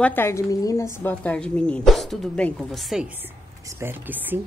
Boa tarde, meninas. Boa tarde, meninos. Tudo bem com vocês? Espero que sim.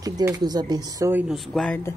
Que Deus nos abençoe, nos guarda.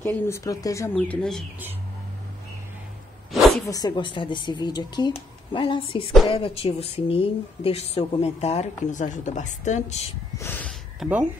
Que Ele nos proteja muito, né, gente? E se você gostar desse vídeo aqui, vai lá, se inscreve, ativa o sininho, deixe seu comentário, que nos ajuda bastante. Tá bom?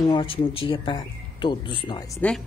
Um ótimo dia para todos nós, né?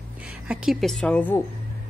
Aqui, pessoal, eu vou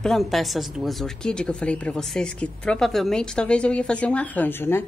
plantar essas duas orquídeas que eu falei para vocês que provavelmente talvez eu ia fazer um arranjo, né?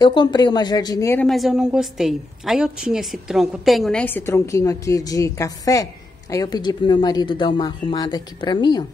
Eu comprei uma jardineira, mas eu não gostei. Aí eu tinha esse tronco, tenho, né, esse tronquinho aqui de café. Aí eu pedi pro meu marido dar uma arrumada aqui pra mim, ó.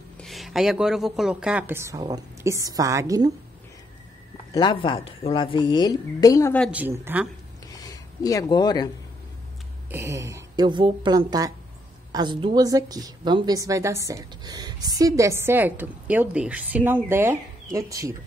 Aí agora eu vou colocar, pessoal, ó, esfagno lavado. Eu lavei ele bem lavadinho, tá? E agora, é, eu vou plantar as duas aqui. Vamos ver se vai dar certo. Se der certo, eu deixo. Se não der, eu tiro.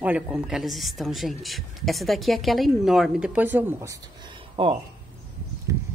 Olha como que elas estão, gente. Essa daqui é aquela enorme, depois eu mostro. Ó,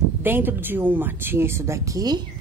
dentro de uma tinha isso daqui.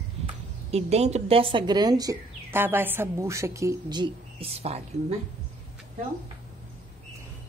E dentro dessa grande tava essa bucha aqui de esfagno, né? Então,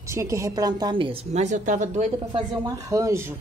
tinha que replantar mesmo. Mas eu tava doida pra fazer um arranjo.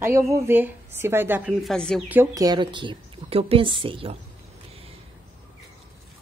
Aí eu vou ver se vai dar pra me fazer o que eu quero aqui o que eu pensei, ó.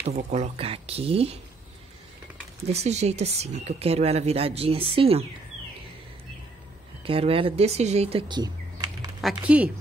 Eu vou colocar aqui, desse jeito assim, ó, que eu quero ela viradinha assim, ó. Eu quero ela desse jeito aqui. Aqui,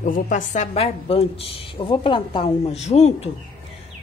eu vou passar barbante. Eu vou plantar uma junto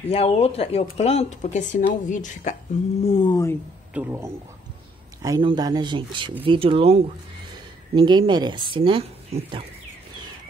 e a outra eu planto, porque senão o vídeo fica muito longo. Aí não dá, né, gente? Vídeo longo, ninguém merece, né? Então...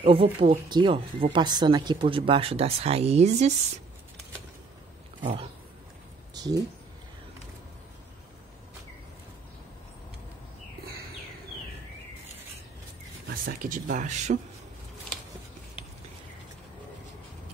Eu vou pôr aqui, ó, vou passando aqui por debaixo das raízes. Ó, aqui. Vou passar aqui debaixo.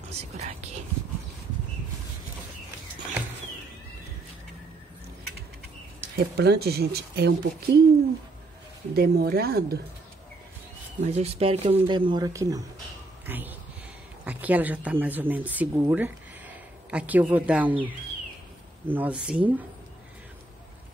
Vou segurar aqui. Replante, gente, é um pouquinho demorado. Mas eu espero que eu não demore aqui, não. Aí. Aqui ela já tá mais ou menos segura. Aqui eu vou dar um nozinho.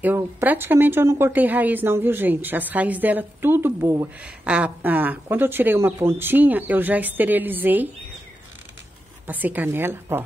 Eu, praticamente, eu não cortei raiz não, viu, gente? As raízes dela, tudo boa. A, a, quando eu tirei uma pontinha, eu já esterilizei. Passei canela, ó.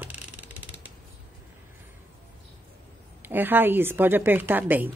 É raiz, pode apertar bem,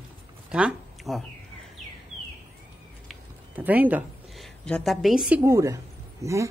tá? Ó. Tá vendo, ó? Já tá bem segura, né?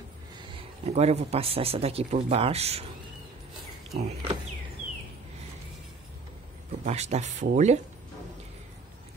Agora eu vou passar essa daqui por baixo, ó. Por baixo da folha.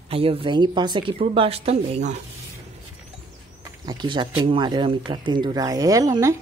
Aí eu venho e passo aqui por baixo também, ó. Aqui já tem um arame pra pendurar ela, né?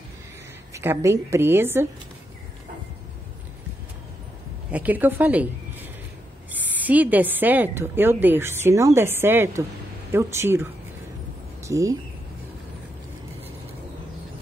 Ficar bem presa. É aquilo que eu falei. Se der certo, eu deixo. Se não der certo, eu tiro. Aqui.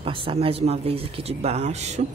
Passar mais uma vez aqui de baixo.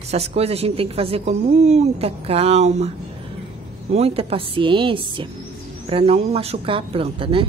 Essas coisas a gente tem que fazer com muita calma, muita paciência, para não machucar a planta, né?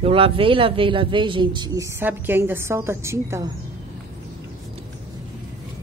Eu lavei, lavei, lavei, gente, e sabe que ainda solta tinta, ó.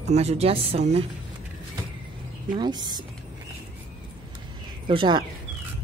É uma judiação, né? Mas... Eu já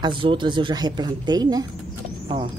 as outras eu já replantei, né? Ó.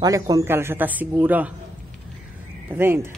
Olha como que ela já tá segura, ó. Tá vendo?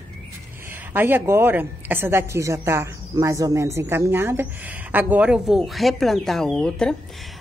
Aí agora, essa daqui já tá mais ou menos encaminhada. Agora eu vou replantar outra.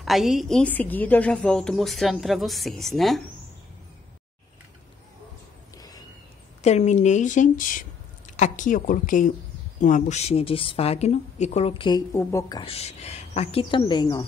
Aí, em seguida, eu já volto mostrando pra vocês, né? Terminei, gente. Aqui eu coloquei uma buchinha de esfagno e coloquei o bocache. Aqui também, ó,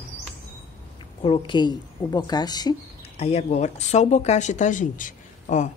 Coloquei o bocache, aí agora, só o bocache, tá, gente? Ó,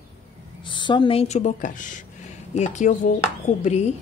somente o bocache. E aqui eu vou cobrir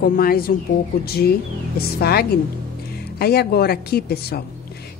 com mais um pouco de esfagno. Aí agora aqui, pessoal,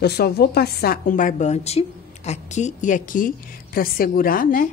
eu só vou passar um barbante aqui e aqui pra segurar, né,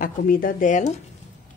a comida dela.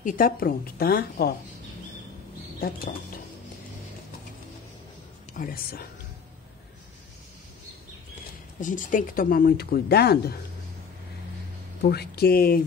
E tá pronto, tá? Ó, tá pronto. Olha só. A gente tem que tomar muito cuidado, porque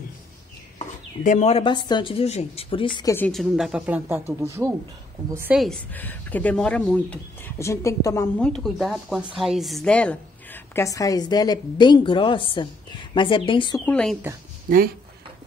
demora bastante, viu, gente? Por isso que a gente não dá para plantar tudo junto. com vocês, porque demora muito. A gente tem que tomar muito cuidado com as raízes dela, porque as raízes dela é bem grossa, mas é bem suculenta, né?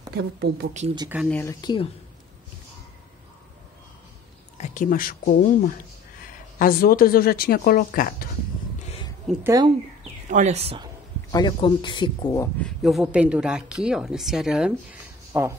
Até vou pôr um pouquinho de canela aqui, ó. Aqui machucou uma, as outras eu já tinha colocado. Então, olha só, olha como que ficou, ó. Eu vou pendurar aqui, ó, nesse arame, ó.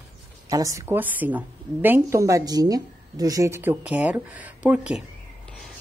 Elas ficou assim, ó, bem tombadinha, do jeito que eu quero. Por quê?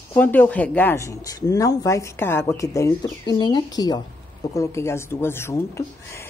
Quando eu regar, gente, não vai ficar água aqui dentro e nem aqui, ó. Eu coloquei as duas junto.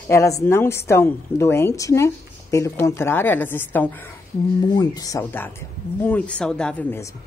Elas não estão doentes, né? Pelo contrário, elas estão muito saudável, muito saudável mesmo.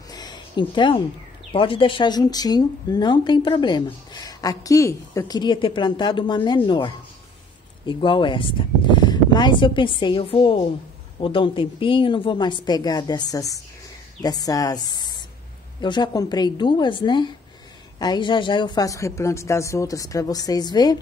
Então, pode deixar juntinho, não tem problema. Aqui, eu queria ter plantado uma menor, igual esta. Mas eu pensei, eu vou, vou dar um tempinho, não vou mais pegar dessas, dessas eu já comprei duas, né? Aí já já eu faço replante das outras para vocês ver.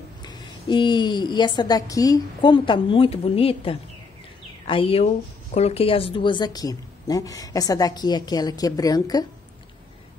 E, e, essa daqui, como tá muito bonita, aí eu coloquei as duas aqui, né? Essa daqui é aquela que é branca,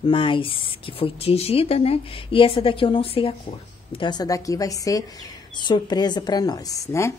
mas que foi tingida, né? E essa daqui eu não sei a cor. Então, essa daqui vai ser surpresa para nós, né?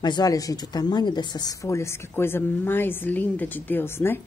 Mas olha, gente, o tamanho dessas folhas, que coisa mais linda de Deus, né?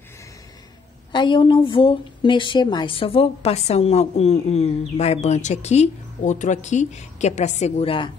Aí eu não vou mexer mais, só vou passar um, um, um barbante aqui, outro aqui, que é para segurar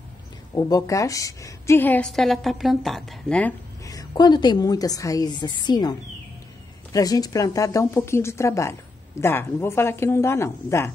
o bocache. De resto, ela tá plantada, né? Quando tem muitas raízes assim, ó, pra gente plantar dá um pouquinho de trabalho. Dá, não vou falar que não dá, não, dá.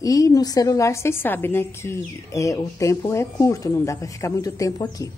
E no celular, vocês sabem, né, que é, o tempo é curto, não dá para ficar muito tempo aqui.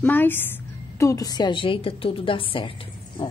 Mas tudo se ajeita, tudo dá certo, ó.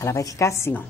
Ela vai ficar assim, ó.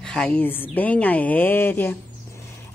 Raiz bem aérea.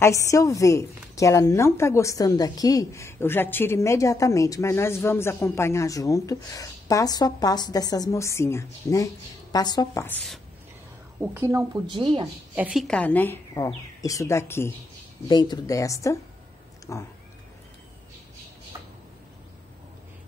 Aí, se eu ver que ela não tá gostando daqui, eu já tiro imediatamente. Mas nós vamos acompanhar junto, passo a passo dessas mocinhas, né? Passo a passo. O que não podia é ficar, né? Ó, isso daqui dentro desta, ó.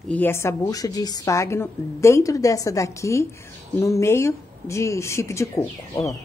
E essa bucha de esfagno dentro dessa daqui, no meio de chip de coco, ó.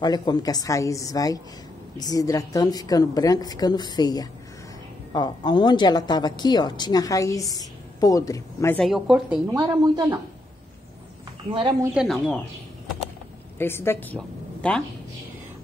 Olha como que as raízes vai desidratando, ficando branca, ficando feia. Ó, onde ela tava aqui, ó, tinha raiz podre, mas aí eu cortei. Não era muita, não. Não era muita, não, ó. Esse daqui, ó, tá?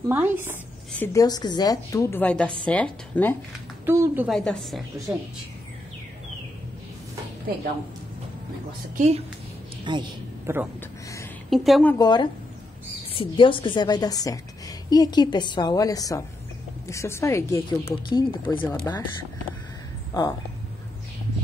Mas, se Deus quiser, tudo vai dar certo, né? Tudo vai dar certo, gente. Vou pegar um negócio aqui. Aí, pronto. Então, agora, se Deus quiser, vai dar certo. E aqui, pessoal, olha só. Deixa eu só erguer aqui um pouquinho, depois eu abaixo. Ó,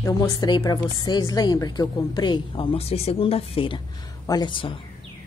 eu mostrei pra vocês, lembra que eu comprei? Ó, mostrei segunda-feira. Olha só,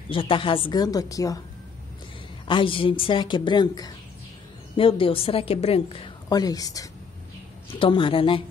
já tá rasgando aqui, ó. Ai, gente, será que é branca? Meu Deus, será que é branca? Olha isto. Tomara, né?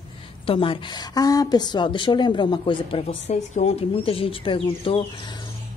Tomara. Ah, pessoal, deixa eu lembrar uma coisa pra vocês, que ontem muita gente perguntou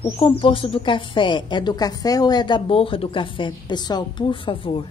o composto do café é do café ou é da borra do café? Pessoal, por favor.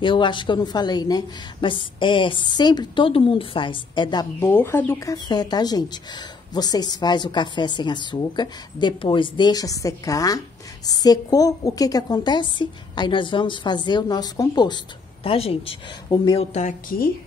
Eu acho que eu não falei, né? Mas é sempre todo mundo faz. É da borra do café, tá, gente? Vocês faz o café sem açúcar, depois deixa secar. Secou, o que que acontece? Aí nós vamos fazer o nosso composto, tá, gente? O meu tá aqui,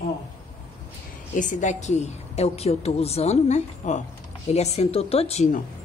ó. Esse daqui é o que eu tô usando, né? Ó, ele assentou todinho, ó.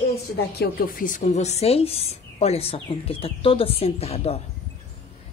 Este daqui é o que eu fiz com vocês. Olha só como que ele tá todo assentado, ó.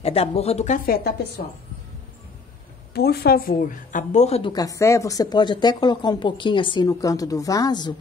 É da borra do café, tá, pessoal? Por favor, a borra do café, você pode até colocar um pouquinho assim no canto do vaso,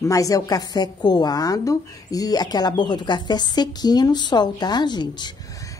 mas é o café coado e aquela borra do café sequinha no sol, tá, gente?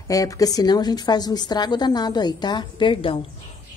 É, porque senão a gente faz um estrago danado aí, tá? Perdão.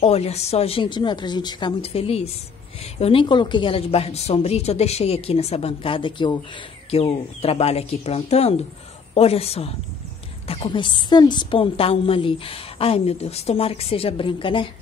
Olha só, gente, não é pra gente ficar muito feliz? Eu nem coloquei ela debaixo do sombrite, eu deixei aqui nessa bancada que eu, que eu trabalho aqui plantando. Olha só, tá começando a despontar uma ali. Ai, meu Deus, tomara que seja branca, né?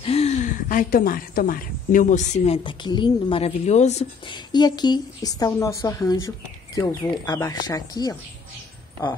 Ai, tomara, tomara. Meu mocinho tá aqui lindo, maravilhoso. E aqui está o nosso arranjo, que eu vou abaixar aqui, ó. Ó,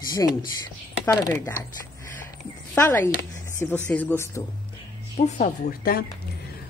gente, fala a verdade. Fala aí se vocês gostou. Por favor, tá?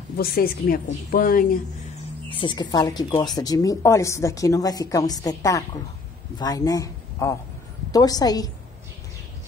vocês que me acompanham. Vocês que falam que gostam de mim, olha isso daqui, não vai ficar um espetáculo? Vai, né? Ó, torça aí.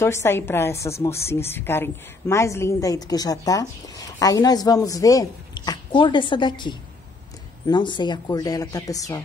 Torça aí pra essas mocinhas ficarem mais lindas aí do que já tá. Aí nós vamos ver a cor dessa daqui. Não sei a cor dela, tá, pessoal?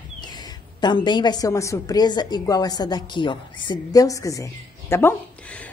Também vai ser uma surpresa igual essa daqui, ó. Se Deus quiser, tá bom?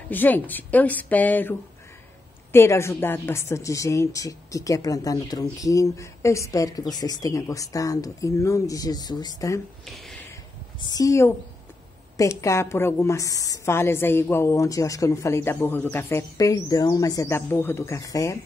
Gente, eu espero ter ajudado bastante gente que quer plantar no tronquinho. Eu espero que vocês tenham gostado, em nome de Jesus, tá? Se eu pecar por algumas falhas aí, igual ontem, eu acho que eu não falei da borra do café, perdão, mas é da borra do café.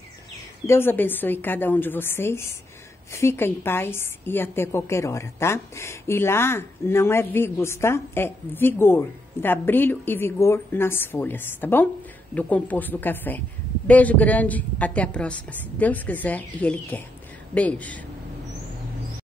Deus abençoe cada um de vocês. Fica em paz e até qualquer hora, tá? E lá não é vigos, tá? É vigor. Dá brilho e vigor nas folhas, tá bom? Do composto do café. Beijo grande, até a próxima, se Deus quiser e Ele quer. Beijo.